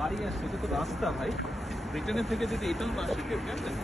গাড়ি আসছে এটা তো রাস্তা ভাই। ব্রিটেনের থেকে যদি এটাও আসে কেউ কেমন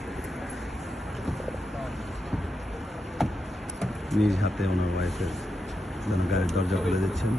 নিজ হাতে ওনার ওয়াইফের যেন গাড়ির দরজা খুলে দিচ্ছেন।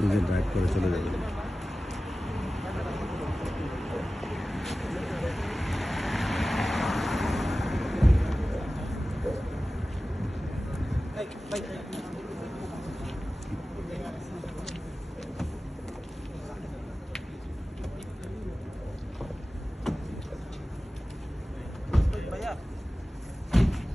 নিজে ড্রাইভ করে চলে যাবেন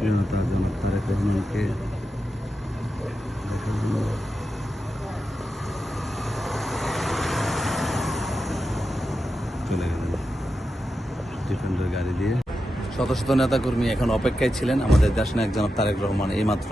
जनता जनता के চলে গেলেন ডিফেন্ডার গাড়ি দিয়ে। শত শত নেতাকর্মী এখন অপেক্ষায় ছিলেন। আমাদের দেশ নায়ক জনাব তারেক রহমান এইমাত্র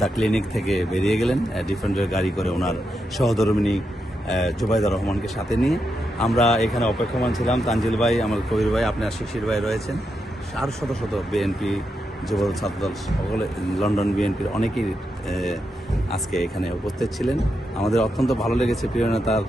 দ্য ক্লিনিক থেকে বেরিয়ে গেলেন। ডিফেন্ডার গাড়ি করে ওনার সহধর্মিনী জুবাইদা রহমানকে সাথে নিয়ে। আমরা এখানে অপেক্ষমান ছিলাম। তানজিল ভাই, আমার কবির ভাই আপনার শিশির ভাই রয়েছেন। আর শত শত বিএনপি যুবদল, ছাত্রদল, সকলে লন্ডন বিএনপির অনেকেই আজকে এখানে উপস্থিত ছিলেন। আমাদের অত্যন্ত ভালো লেগেছে প্রিয় নেতার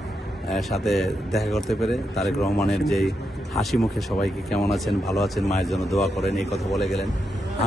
সাথে দেখা করতে পেরে তারেক রহমানের যেই হাসি মুখে সবাইকে কেমন আছেন, ভালো আছেন, মায়ের জন্য দোয়া করেন, এই কথা বলে গেলেন।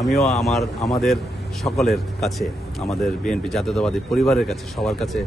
আমিও আমার, আমাদের সকলের কাছে, আমাদের বিএনপি জাতীয়তাবাদী পরিবারের কাছে, সবার কাছে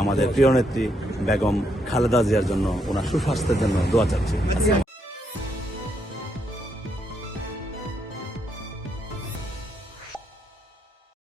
আমাদের প্রিয় নেত্রী বেগম খালেদা জিয়ার জন্য, ওনার সুস্বাস্থ্যের জন্য দোয়া চাচ্ছি।